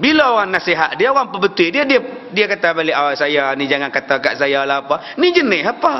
Bila orang nasihat dia orang perbetul dia dia dia kata balik awak saya ni jangan kata kat saya lah apa. Ni jenis apa?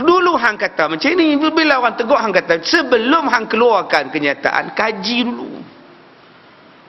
Dulu hang kata macam ni bila orang tegur hang kata sebelum hang keluarkan kenyataan kaji dulu.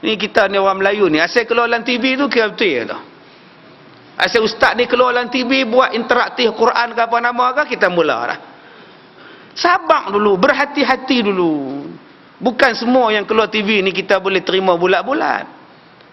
Ni kita ni orang Melayu ni asal keluar dalam TV tu kira betul ya tak? Asal ustaz ni keluar dalam TV buat interaktif Quran ke apa nama ke kita mula dah. Sabar dulu, berhati-hati dulu. Bukan semua yang keluar TV ni kita boleh terima bulat-bulat.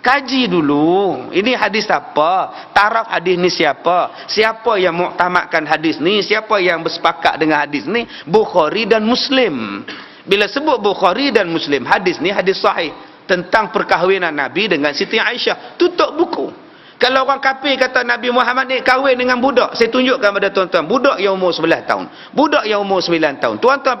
Kaji dulu. Ini hadis apa? Taraf hadis ni siapa? Siapa yang muktamadkan hadis ni? Siapa yang bersepakat dengan hadis ni? Bukhari dan Muslim. Bila sebut Bukhari dan Muslim, hadis ni hadis sahih tentang perkahwinan Nabi dengan Siti Aisyah. Tutup buku. Kalau orang kafir kata Nabi Muhammad ni kahwin dengan budak, saya tunjukkan kepada tuan-tuan, budak yang umur 11 tahun. Budak yang umur 9 tahun. Tuan-tuan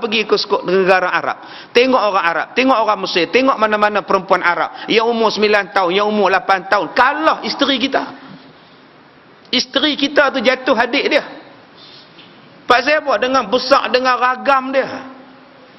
pergi ke negara Arab. Tengok orang Arab, tengok orang Mesir, tengok mana-mana perempuan Arab yang umur 9 tahun, yang umur 8 tahun. Kalah isteri kita. Isteri kita tu jatuh adik dia. Pak saya buat dengan besar, dengan ragam dia.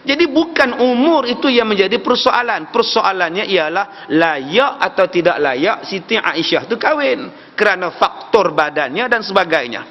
Jadi bukan umur itu yang menjadi persoalan. Persoalannya ialah layak atau tidak layak Siti Aisyah itu kahwin. Kerana faktor badannya dan sebagainya.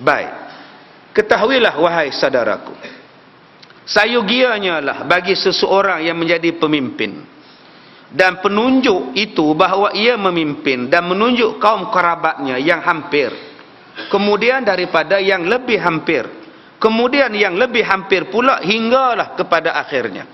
Baik. Ketahuilah wahai saudaraku. Sayugianya lah bagi seseorang yang menjadi pemimpin. Dan penunjuk itu bahawa ia memimpin dan menunjuk kaum kerabatnya yang hampir. Kemudian daripada yang lebih hampir kemudian yang lebih hampir pula hinggalah kepada akhirnya.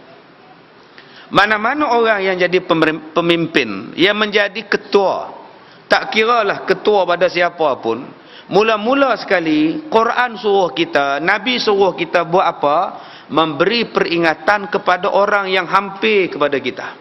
Mana-mana orang yang jadi pemimpin yang menjadi ketua tak kiralah ketua pada siapa pun mula-mula sekali Quran suruh kita Nabi suruh kita buat apa? Memberi peringatan kepada orang yang hampir kepada kita.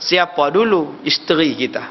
Siapa dulu? Isteri kita.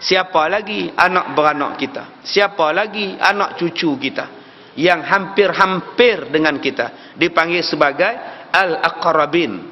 Siapa lagi? Anak beranak kita. Siapa lagi? Anak cucu kita yang hampir-hampir dengan kita dipanggil sebagai al-aqrabin.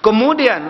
Kemudian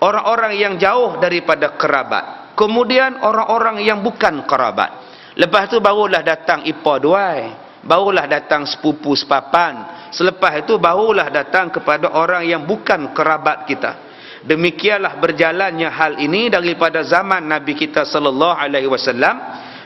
orang-orang yang jauh daripada kerabat. Kemudian orang-orang yang bukan kerabat. Lepas tu barulah datang ipa duai. Barulah datang sepupu sepapan. Selepas itu barulah datang kepada orang yang bukan kerabat kita. Demikianlah berjalannya hal ini daripada zaman nabi kita sallallahu alaihi wasallam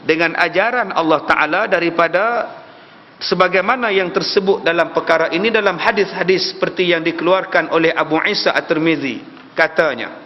dengan ajaran Allah taala daripada sebagaimana yang tersebut dalam perkara ini dalam hadis-hadis seperti yang dikeluarkan oleh Abu Isa At-Tirmizi katanya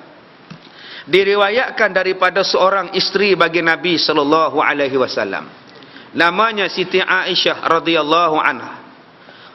diriwayatkan daripada seorang isteri bagi Nabi sallallahu alaihi wasallam. Namanya Siti Aisyah radhiyallahu anha.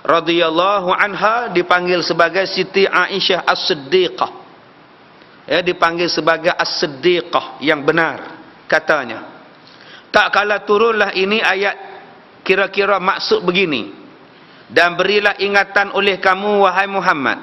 Radhiyallahu anha dipanggil sebagai Siti Aisyah As-Siddiqah. Ya dipanggil sebagai As-Siddiqah yang benar katanya. Tak kala turunlah ini ayat kira-kira maksud begini. Dan berilah ingatan oleh kamu wahai Muhammad.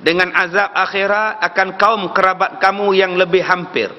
Dengan azab akhirat akan kaum kerabat kamu yang lebih hampir.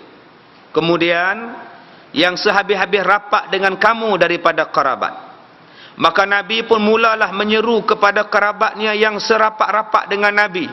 Kemudian yang sehabis-habis rapat dengan kamu daripada kerabat. Maka Nabi pun mulalah menyeru kepada kerabatnya yang serapat-rapat dengan Nabi.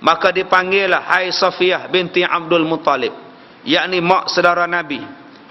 Maka dipanggillah Hai Safiyah binti Abdul Muttalib yakni mak saudara Nabi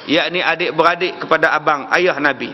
yakni adik-beradik kepada abang ayah Nabi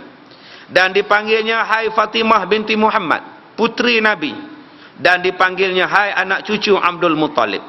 dan dipanggilnya hai Fatimah binti Muhammad putri Nabi. Dan dipanggilnya hai anak cucu Abdul Muttalib.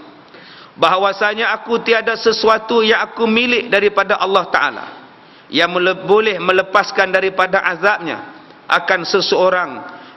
Bahwasanya aku tiada sesuatu yang aku milik daripada Allah Ta'ala. Yang boleh melepaskan daripada azabnya akan seseorang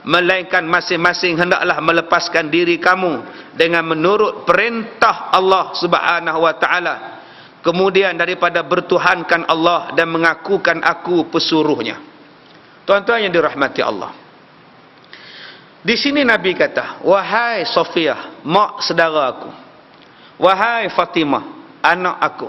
melainkan masing-masing hendaklah melepaskan diri kamu dengan menurut perintah Allah Subhanahu wa taala. Kemudian daripada bertuhankan Allah dan mengakukan aku pesuruhnya Tuan-tuan yang dirahmati Allah. Di sini Nabi kata, wahai Sofiyah, mak saudara aku. Wahai Fatimah, anak aku.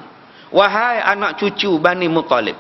Wahai anak cucu Bani Muttalib.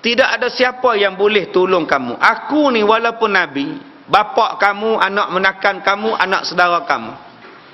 Tidak ada siapa yang boleh tolong kamu. Aku ni walaupun Nabi, bapa kamu, anak menakan kamu, anak saudara kamu.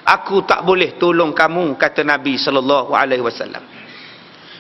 Aku tak boleh tolong kamu, kata Nabi sallallahu alaihi wasallam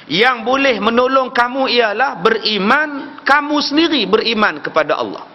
yang boleh menolong kamu ialah beriman kamu sendiri beriman kepada Allah.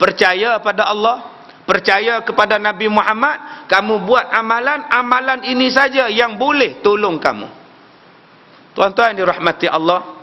Percaya pada Allah percaya kepada Nabi Muhammad kamu buat amalan amalan ini saja yang boleh tolong kamu. Tuan-tuan dirahmati Allah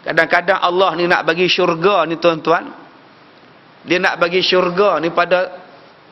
kadang-kadang Allah ni nak bagi syurga ni tuan-tuan. Dia nak bagi syurga ni pada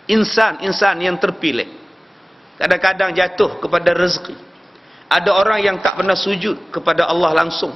insan-insan yang terpilih. Kadang-kadang jatuh kepada rezeki Ada orang yang tak pernah sujud kepada Allah langsung.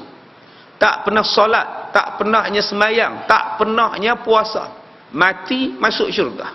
Tak pernah solat, tak pernahnya semayang, tak pernahnya puasa. Mati masuk syurga.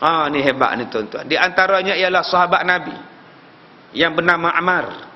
Ah ni hebat ni tuan-tuan. Di antaranya ialah sahabat Nabi yang bernama Ammar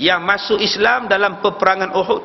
yang masuk Islam dalam peperangan Uhud.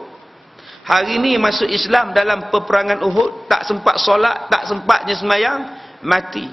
Hari ini masuk Islam dalam peperangan Uhud, tak sempat solat, tak sempatnya semayang, mati.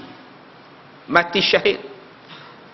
Mati syahid.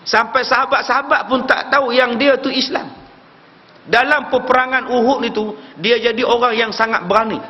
Sampai sahabat-sahabat pun tak tahu yang dia tu Islam. Dalam peperangan Uhud itu, dia jadi orang yang sangat berani.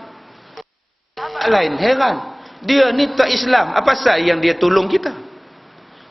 Sahabat lain heran. Dia ni tak Islam. Apa sah yang dia tolong kita?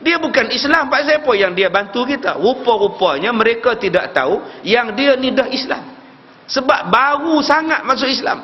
Dia bukan Islam. Pak siapa yang dia bantu kita? Rupa-rupanya mereka tidak tahu yang dia ni dah Islam. Sebab baru sangat masuk Islam.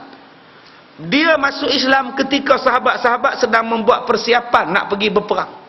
Dia masuk Islam ketika sahabat-sahabat sedang membuat persiapan nak pergi berperang.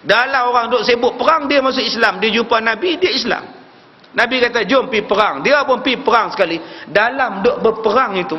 Dalam orang duk sibuk perang, dia masuk Islam. Dia jumpa Nabi, dia Islam. Nabi kata, jom pergi perang. Dia pun pergi perang sekali. Dalam duk berperang itu,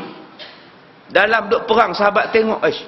dalam duk perang, sahabat tengok, Eish,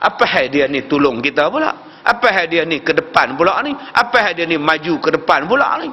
apa hal dia ni tolong kita pula? Apa hal dia ni ke depan pula ni? Apa hal dia ni maju ke depan pula ni?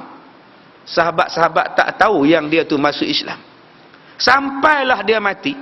Sahabat-sahabat tak tahu yang dia tu masuk Islam. Sampailah dia mati.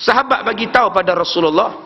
Sahabat bagi tahu pada Rasulullah,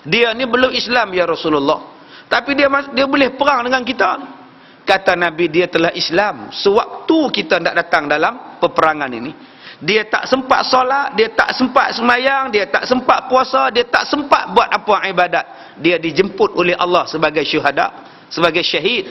dia ni belum Islam ya Rasulullah. Tapi dia dia boleh perang dengan kita. Kata Nabi dia telah Islam. Sewaktu kita tidak datang dalam peperangan ini. Dia tak sempat solat, dia tak sempat semayang, dia tak sempat puasa, dia tak sempat buat apa ibadat. Dia dijemput oleh Allah sebagai syuhada, sebagai syahid.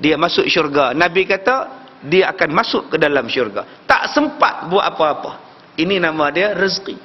Dia masuk syurga. Nabi kata, dia akan masuk ke dalam syurga. Tak sempat buat apa-apa. Ini nama dia rezeki.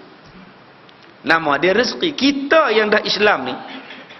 Nama dia rezeki. Kita yang dah Islam ni,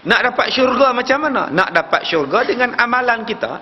nak dapat syurga macam mana? Nak dapat syurga dengan amalan kita.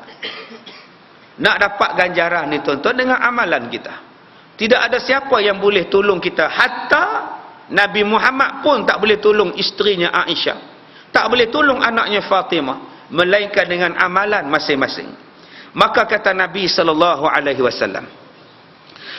Nak dapat ganjaran ni tuan-tuan dengan amalan kita. Tidak ada siapa yang boleh tolong kita. Hatta Nabi Muhammad pun tak boleh tolong isterinya Aisyah. Tak boleh tolong anaknya Fatimah. Melainkan dengan amalan masing-masing. Maka kata Nabi SAW.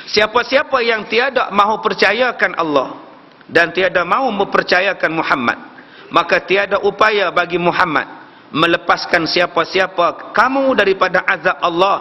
Siapa-siapa yang tiada mahu percayakan Allah. Dan tiada mahu mempercayakan Muhammad maka tiada upaya bagi Muhammad melepaskan siapa-siapa kamu daripada azab Allah.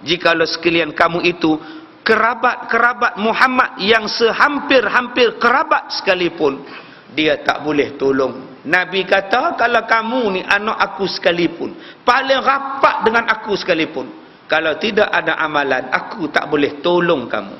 Jikalau sekalian kamu itu kerabat-kerabat Muhammad yang sehampir-hampir kerabat sekalipun dia tak boleh tolong. Nabi kata kalau kamu ni anak aku sekalipun paling rapat dengan aku sekalipun kalau tidak ada amalan aku tak boleh tolong kamu.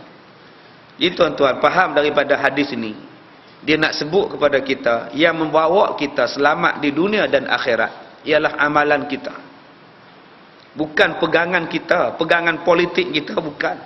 Itu tuan-tuan faham daripada hadis ini dia nak sebut kepada kita yang membawa kita selamat di dunia dan akhirat ialah amalan kita. Bukan pegangan kita pegangan politik kita bukan.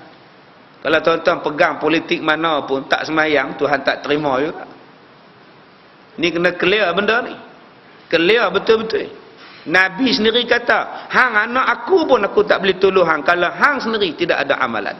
Kalau tuan-tuan pegang politik mana pun tak semayang Tuhan tak terima juga. Ni kena clear benda ni. Clear betul-betul. Nabi sendiri kata hang anak aku pun aku tak boleh tolong hang. Kalau hang sendiri tidak ada amalan.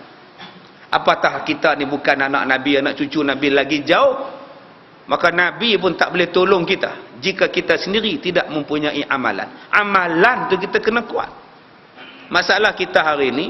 Apatah kita ni bukan anak Nabi anak cucu Nabi lagi jauh maka Nabi pun tak boleh tolong kita jika kita sendiri tidak mempunyai amalan. Amalan tu kita kena kuat. Masalah kita hari ini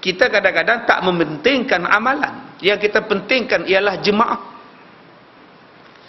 kita kadang-kadang tak mementingkan amalan. Yang kita pentingkan ialah jemaah.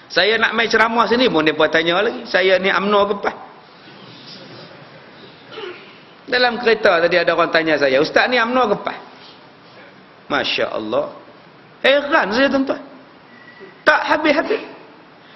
Saya nak main ceramah sini pun dia tanya lagi saya ni amno ke apa dalam kereta tadi ada orang tanya saya ustaz ni amno ke apa Masya Allah heran saya tuan-tuan. Tak habis-habis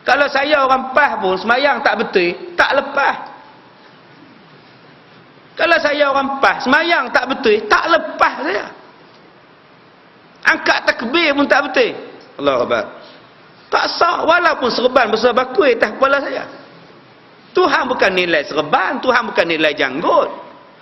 kalau saya orang pah pun semayang tak betul, tak lepas. Kalau saya orang pah semayang tak betul, tak lepas saya. Angkat takbir pun tak betul. Allah Akbar. Tak sah walaupun serban besar bakui atas kepala saya. Tuhan bukan nilai serban, Tuhan bukan nilai janggut.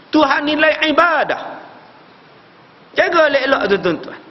Tuhan nilai ibadah. Jaga elok-elok tu tuan-tuan.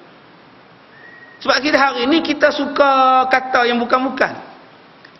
Sebab kita hari ini kita suka kata yang bukan-bukan.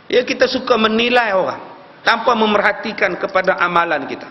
Ya kita suka menilai orang tanpa memerhatikan kepada amalan kita.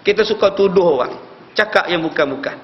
Kita suka tuduh orang, cakap yang bukan-bukan.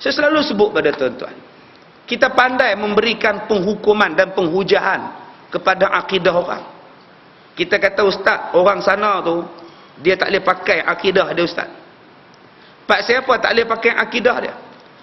Saya selalu sebut pada tuan-tuan. Kita pandai memberikan penghukuman dan penghujahan kepada akidah orang. Kita kata ustaz, orang sana tu dia tak boleh pakai akidah dia ustaz. Pak siapa tak boleh pakai akidah dia?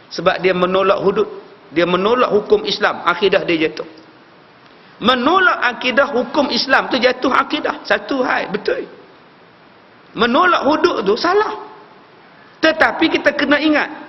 Sebab dia menolak hudud, dia menolak hukum Islam, akidah dia jatuh menolak akidah hukum Islam tu jatuh akidah. Satu hal betul. Menolak hudud tu salah. Tetapi kita kena ingat